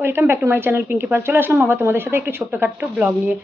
Welcome back to my channel Pinki Pal চলে আসলাম আবার তোমাদের সাথে একটু ছোট্টখাট্ট ব্লগ নিয়ে।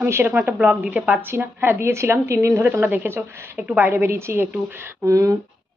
আমি সেরকম একটা ব্লগ দিতে পারছি না। হ্যাঁ দিয়েছিলাম, তিন দিন ধরে তোমরা দেখেছ। একটু বাইরে বেরিয়েছি, একটু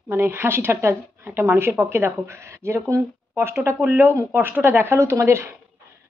মানে হাসি ঠাট্টা একটা মানুষের পক্ষে, দেখো। যেরকম কষ্টটা করলেও, কষ্টটা দেখালেও তোমাদের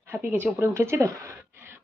হাঁপিয়ে গেছি, উপরে উঠেছি তো।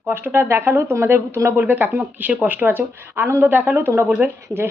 কষ্টটা দেখালেও তোমাদের, তোমরা বলবে, কাকিমা, কিসের কষ্ট আছো? আনন্দ দেখালেও তোমরা বলবে যে,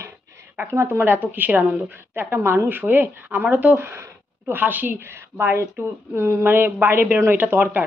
কাকিমা, তোমার এত কিসের আনন্দ? তো একটা মানুষ হয়ে, আমারও তো একটু হাসি বা একটু মানে বাইরে বেরোনো এটা দরকার।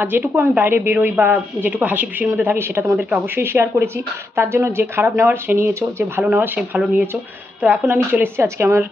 আর যেটুকু আমি বাইরে বেরোই বা যেটুকু হাসি খুশির মধ্যে থাকি সেটা তোমাদেরকে অবশ্যই শেয়ার করেছি। তার জন্য যে খারাপ নেওয়ার সে নিয়েছো, যে ভালো নেওয়ার সে ভালো নিয়েছো। তো এখন আমি চলে এসেছি, আজকে আমার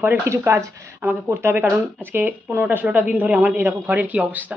ঘরের কিছু কাজ আমাকে করতে হবে কারণ আজকে পনেরোটা, ষোলোটা দিন ধরে আমার এরকম ঘরের কি অবস্থা।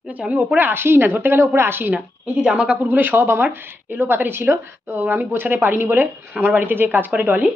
ঠিক আছে, আমি ওপরে আসিই না, ধরতে গেলে ওপরে আসিই না। এই যে জামা কাপড়গুলো সব আমার এলো পাতারি ছিল, তো আমি গোছাতে পারিনি বলে আমার বাড়িতে যে কাজ করে ডলি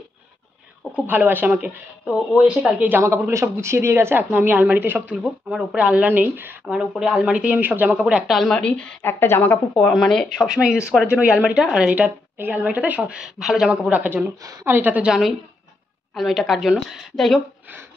ও খুব ভালোবাসে আমাকে। তো ও এসে কালকে এই জামা কাপড়গুলো সব গুছিয়ে দিয়ে গেছে, এখন আমি আলমারিতে সব তুলবো। আমার উপরে আলনা নেই, আমার উপরে আলমারিতেই আমি সব জামা কাপড় একটা আলমারি, একটা জামা কাপড় মানে সবসময় ইউজ করার জন্য ওই আলমারিটা, আর এটা, এই আলমারিটাতে সব ভালো জামা কাপড় রাখার জন্য। আর এটা তো জানোই, আলমারিটা কার জন্য? যাই হোক,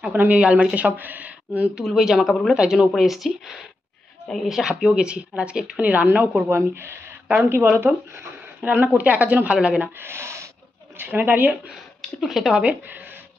এখন আমি ওই আলমারিতে সব তুলবো এই জামা কাপড়গুলো তাই জন্য উপরে এসেছি। তাই এসে হাঁপিয়েও গেছি, আর আজকে একটুখানি রান্নাও করব আমি। কারণ কি বলো তো রান্না করতে একার জন্য ভালো লাগে না। সেখানে দাঁড়িয়ে একটু খেতে হবে।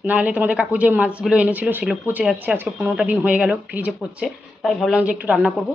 নাহলে তোমাদের কাকু যে মাছগুলো এনেছিল সেগুলো পচে যাচ্ছে, আজকে পনেরোটা দিন হয়ে গেল, ফ্রিজে পচছে। তাই ভাবলাম যে একটু রান্না করব।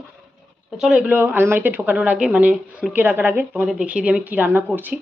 তো চলো এগুলো আলমারিতে ঢোকানোর আগে মানে লুকিয়ে রাখার আগে তোমাদের দেখিয়ে দিই আমি কী রান্না করছি।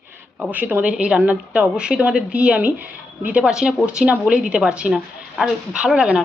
অবশ্যই তোমাদের এই রান্নাটা অবশ্যই তোমাদের দিয়ে আমি দিতে পারছি না, করছি না বলেই দিতে পারছি না। আর ভালো লাগে না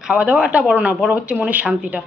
খাওয়া দাওয়াটা বড় না, বড় হচ্ছে মনের শান্তিটা।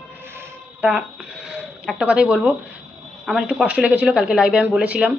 তা একটা কথাই বলব, আমার একটু কষ্ট লেগেছিলো, কালকে লাইভে আমি বলেছিলাম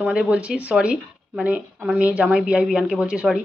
তোমাদের বলছি সরি মানে আমার মেয়ে জামাই বিআই বিয়ানকে বলছি সরি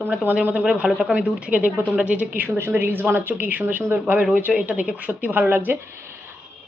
তোমরা তোমাদের মতন করে ভালো থাকো, আমি দূর থেকে দেখব তোমরা যে যে কী সুন্দর সুন্দর রিলস বানাচ্ছ, কী সুন্দর সুন্দরভাবে রয়েছো, এটা দেখে সত্যি ভালো লাগছে।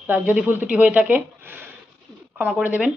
তা যদি ভুল ত্রুটি হয়ে থাকে, ক্ষমা করে দেবেন।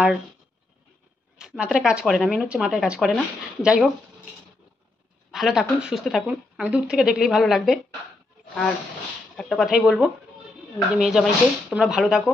আর মাথায় কাজ করে না, মেন হচ্ছে মাথায় কাজ করে না। যাই হোক, ভালো থাকুন, সুস্থ থাকুন, আমি দূর থেকে দেখলেই ভালো লাগবে। আর একটা কথাই বলব যে মেয়ে জামাইকে তোমরা ভালো থাকো,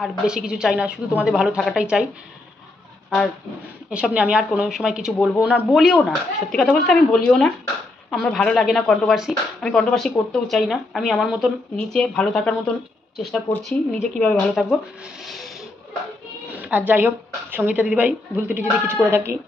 আর বেশি কিছু চাই না, শুধু তোমাদের ভালো থাকাটাই চাই। আর এসব নিয়ে আমি আর কোনো সময় কিছু বলব না, বলিও না। সত্যি কথা বলতে আমি বলিও না। আমার ভালো লাগে না কন্ট্রোভার্সি আমি কন্ট্রোভার্সি করতেও চাই না। আমি আমার মতন নিচে ভালো থাকার মতন চেষ্টা করছি, নিজে কীভাবে ভালো থাকব। আর যাই হোক, সঙ্গীতা দিদিভাই, ভুল ত্রুটি যদি কিছু করে থাকি,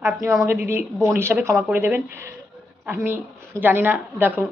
আপনিও আমাকে দিদি বোন হিসাবে ক্ষমা করে দেবেন। আমি জানি না, দেখো,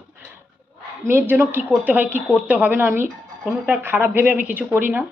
মেয়ের জন্য কি করতে হয়, কি করতে হবে না, আমি কোনোটা খারাপ ভেবে আমি কিছু করি না।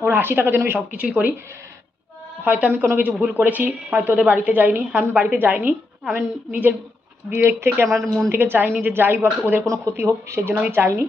ওর হাসি থাকার জন্য আমি সব কিছুই করি। হয়তো আমি কোনো কিছু ভুল করেছি, হয়তো ওদের বাড়িতে যাইনি। আমি বাড়িতে যাইনি। আমি নিজের বিবেক থেকে, আমার মন থেকে চাইনি যে যাই বা ওদের কোনো ক্ষতি হোক, সেজন্য আমি চাইনি।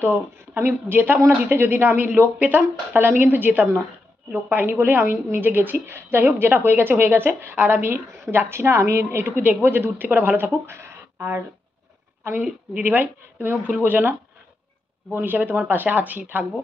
তো আমি যেতাম না দিতে, যদি না আমি লোক পেতাম, তাহলে আমি কিন্তু যেতাম না। লোক পাইনি বলে আমি নিজে গেছি। যাই হোক, যেটা হয়ে গেছে হয়ে গেছে। আর আমি যাচ্ছি না, আমি এটুকু দেখব যে দূর থেকে ওরা ভালো থাকুক। আর আমি, দিদিভাই, তুমিও ভুল বোঝো না। বোন হিসাবে তোমার পাশে আছি, থাকব।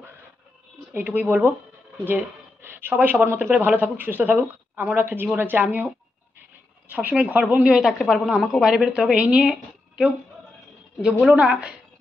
এইটুকুই বলব যে সবাই সবার মতন করে ভালো থাকুক, সুস্থ থাকুক। আমারও একটা জীবন আছে, আমিও সবসময় ঘরবন্দি হয়ে থাকতে পারব না, আমাকেও বাইরে বেরোতে হবে। এই নিয়ে কেউ যে বলো না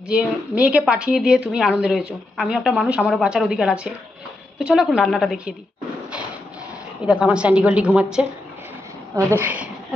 যে মেয়েকে পাঠিয়ে দিয়ে তুমি আনন্দে রয়েছো। আমিও একটা মানুষ, আমারও বাঁচার অধিকার আছে। তো চলো এখন রান্নাটা দেখিয়ে দিই। এই দেখো আমার স্যান্ডি গোল্ডি ঘুমাচ্ছে।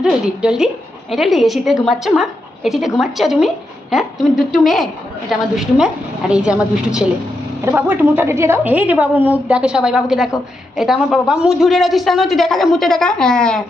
ডলডি ডলডি, এই ডলডি, এসিতে ঘুমাচ্ছ মা? এসিতে ঘুমাচ্ছ তুমি? হ্যাঁ? তুমি দুষ্টু মেয়ে? এটা আমার দুষ্টু মেয়ে। আর এই যে আমার দুষ্টু ছেলে। এটা বাবু, একটু মুখটা দিয়ে দাও। এই যে বাবু, মুখ দেখো সবাই বাবুকে দেখো। এটা আমার বাবা, বাবু, মুখ ঝুড়ে রাখিস কেন তুই দেখা যায় মুখে দেখা। হ্যাঁ।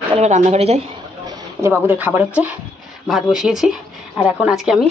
তাহলে এবার রান্নাঘরে যাই। যে বাবুদের খাবার হচ্ছে, ভাত বসিয়েছি। আর এখন আজকে আমি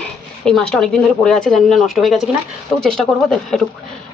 এই মাছটা অনেক দিন ধরে পড়ে আছে, জানি না নষ্ট হয়ে গেছে কিনা। তবু চেষ্টা করব একটু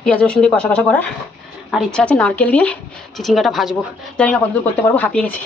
পেঁয়াজ, রসুন দিয়ে কষা কষা করার। আর ইচ্ছা আছে নারকেল দিয়ে চিচিঙ্গাটা ভাজবো। জানি না কতদূর করতে পারব, হাঁপিয়ে গেছি।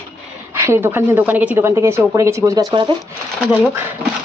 এই দোকান দোকানে গেছি, দোকান থেকে এসে ওপরে গেছি গোছ গাছ করাতে। যাই হোক,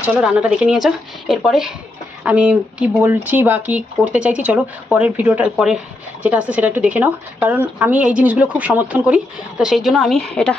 চলো রান্নাটা দেখে নিয়েছো এরপরে আমি কি বলছি বা কি করতে চাইছি, চলো পরের ভিডিওটা পরে যেটা আসছে সেটা একটু দেখে নাও। কারণ আমি এই জিনিসগুলো খুব সমর্থন করি, তো সেই জন্য আমি এটা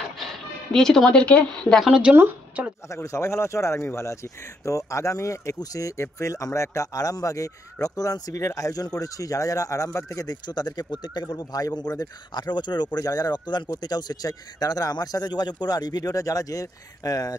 দিয়েছি তোমাদেরকে দেখানোর জন্য। চলো। আশা করি সবাই ভালো আছো আর আমি ভালো আছি। তো আগামী একুশে এপ্রিল আমরা একটা আরামবাগে রক্তদান শিবিরের আয়োজন করেছি। যারা যারা আরামবাগ থেকে দেখছ, তাদেরকে প্রত্যেকটাকে বলব ভাই এবং বোনেদের আঠারো বছরের ওপরে যারা যারা রক্তদান করতে চাও স্বেচ্ছায়, তারা তারা আমার সাথে যোগাযোগ করো। আর এই ভিডিওটা যারা যে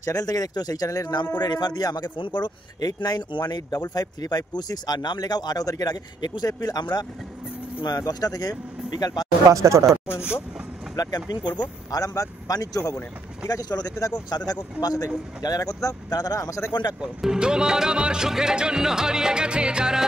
চ্যানেল থেকে দেখছ, সেই চ্যানেলের নাম করে রেফার দিয়ে আমাকে ফোন করো। Eight nine one eight double five three five two six আর নাম লেখাও আঠারো তারিখের আগে। একুশে এপ্রিল আমরা দশটা থেকে বিকাল পাঁচটা ছটা পর্যন্ত ব্লাড ক্যাম্পিং করব আরামবাগ বাণিজ্য ভবনে। ঠিক আছে চলো দেখতে থাকো সাথে থাকো পাশে থাকো। যারা যারা করতে দাও তারা তারা আমার সাথে কন্ট্যাক্ট করো। তোমার আমার সুখের জন্য হারিয়ে গেছে যারা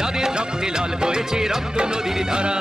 যাদের রক্তে লাল হয়েছে রক্ত নদীর ধারা।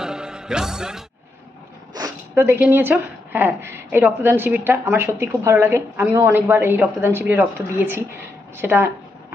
তো দেখে নিয়েছো? হ্যাঁ এই রক্তদান শিবিরটা আমার সত্যি খুব ভালো লাগে। আমিও অনেকবার এই রক্তদান শিবিরে রক্ত দিয়েছি। সেটা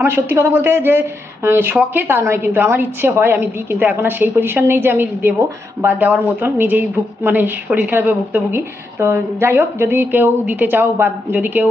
আমার সত্যি কথা বলতে যে শখে তা নয় কিন্তু আমার ইচ্ছে হয় আমি দিই কিন্তু এখন আর সেই পজিশন নেই যে আমি দেবো বা দেওয়ার মতন, নিজেই ভুগ মানে শরীর খারাপে ভুক্তভোগী। তো যাই হোক, যদি কেউ দিতে চাও বা যদি কেউ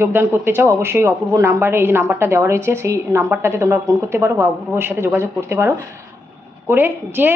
যোগদান করতে চাও, অবশ্যই অপূর্ব নাম্বারে এই যে নাম্বারটা দেওয়া রয়েছে, সেই নাম্বারটাতে তোমরা ফোন করতে পারো বা অপূর্বর সাথে যোগাযোগ করতে পারো। করে যে,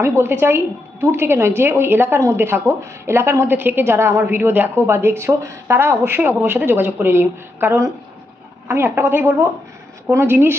আমি বলতে চাই দূর থেকে নয়, যে ওই এলাকার মধ্যে থাকো। এলাকার মধ্যে থেকে যারা আমার ভিডিও দেখো বা দেখছ, তারা অবশ্যই অপূর্বর সাথে যোগাযোগ করে নিও। কারণ আমি একটা কথাই বলব, কোনো জিনিস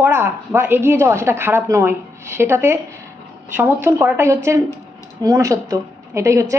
করা বা এগিয়ে যাওয়া সেটা খারাপ নয়। সেটাতে সমর্থন করাটাই হচ্ছে মনুষ্যত্ব। এটাই হচ্ছে,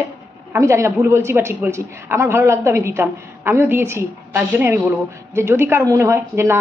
আমি জানি না, ভুল বলছি বা ঠিক বলছি, আমার ভালো লাগতো আমি দিতাম। আমিও দিয়েছি, তার জন্যই আমি বলব যে যদি কারও মনে হয় যে না,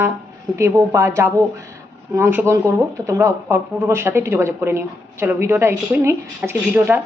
দেবো বা যাব, অংশগ্রহণ করব, তো তোমরা অপূর্বর সাথে একটু যোগাযোগ করে নিও। চলো, ভিডিওটা এইটুকুই নেই আজকে ভিডিওটা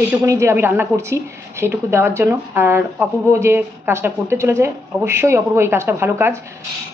এইটুকুনি যে আমি রান্না করছি, সেইটুকু দেওয়ার জন্য। আর অপূর্ব যে কাজটা করতে চলেছে, অবশ্যই অপূর্ব এই কাজটা ভালো কাজ।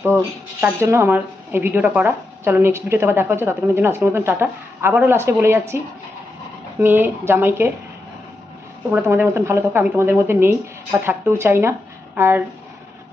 তো তার জন্য আমার এই ভিডিওটা করা। চলো নেক্সট ভিডিওতে আবার দেখা হচ্ছে। ততক্ষণের জন্য আজকের মতন টাটা। আবারও লাস্টে বলে যাচ্ছি, মেয়ে জামাইকে তোমরা তোমাদের মতন ভালো থাকো। আমি তোমাদের মধ্যে নেই বা থাকতেও চাই না। আর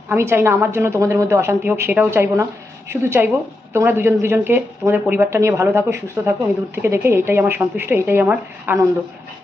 আমি চাই না আমার জন্য তোমাদের মধ্যে অশান্তি হোক, সেটাও চাইব না। শুধু চাইব তোমরা দুজন দুজনকে তোমাদের পরিবারটা নিয়ে ভালো থাকো, সুস্থ থাকো। আমি দূর থেকে দেখে এইটাই আমার সন্তুষ্ট, এটাই আমার আনন্দ।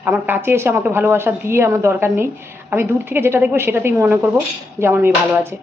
আমার কাছে এসে আমাকে ভালোবাসা দিয়ে আমার দরকার নেই। আমি দূর থেকে যেটা দেখব সেটাতেই মনে করব যে আমার মেয়ে ভালো আছে।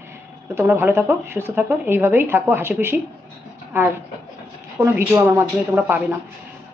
তো তোমরা ভালো থাকো, সুস্থ থাকো, এইভাবেই থাকো হাসি খুশি আর কোনো ভিডিও আমার মাধ্যমে তোমরা পাবে না।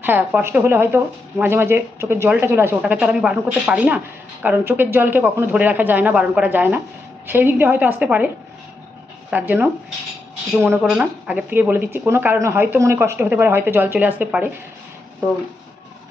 হ্যাঁ কষ্ট হলে হয়তো মাঝে মাঝে চোখের জলটা চলে আসে, ওটাকে তো আর আমি বারণ করতে পারি না। কারণ চোখের জলকে কখনো ধরে রাখা যায় না, বারণ করা যায় না। সেই দিক দিয়ে হয়তো আসতে পারে। তার জন্য কিছু মনে করো না, আগের থেকে বলে দিচ্ছি। কোনো কারণে হয়তো মনে কষ্ট হতে পারে, হয়তো জল চলে আসতে পারে। তো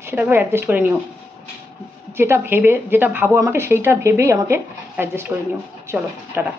সেটাকে অ্যাডজাস্ট করে নিও। যেটা ভেবে, যেটা ভাবো আমাকে, সেইটা ভেবেই আমাকে অ্যাডজাস্ট করে নিও। চলো, টাটা।